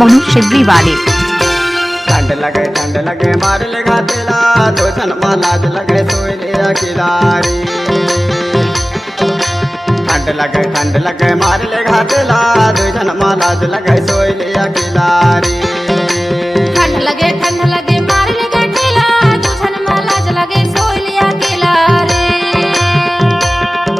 मोनू शिवरी वाले ठंड लगे ठंड लगे मार ले तेला दो जन्मा लाज लगे सोए ठंड लगे ठंड लगे मार ले तेला दो जन्मा लाज लगे सोए ले किलारी ठंड लगे ठंड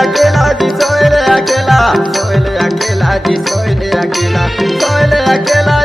अकेला, जी सोए ले अकेला. सोए ले अकेला, जी सोए ले अकेला. सोए ले अकेला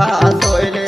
तो ठंडा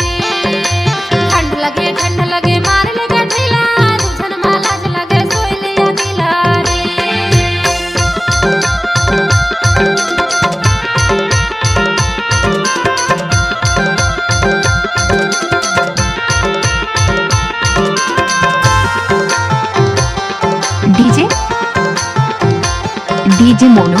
डीजे मोनू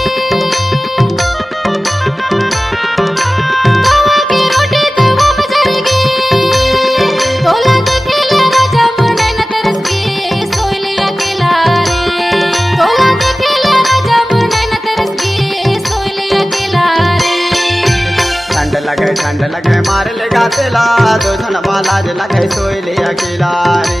लगे, ठंड लगे, मार ले गातेला दो जन बालाज लगे सोई ले अकेला रे।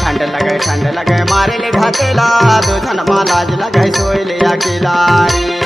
ठंड लगे ठंड लगे, मार ले घातेला दो जन बालाज लगे सोले अकेला रे।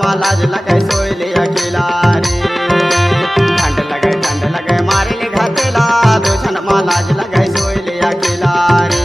लाज लगे सोयले अकेला रे ठंड लगे ठंड लगे मार ले घातेला दो जन लाज लगे सोयले अकेला रे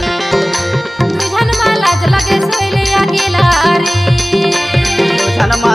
लाज लगे सोई लिया केला रे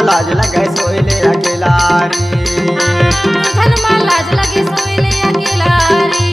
लाज लगे सोयले अकेला रे लाज लगे सोई लिया केला रे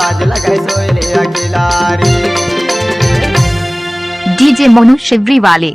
लाज लगे सोयले अकेला रे डीजे मोनू शिवरी वाले।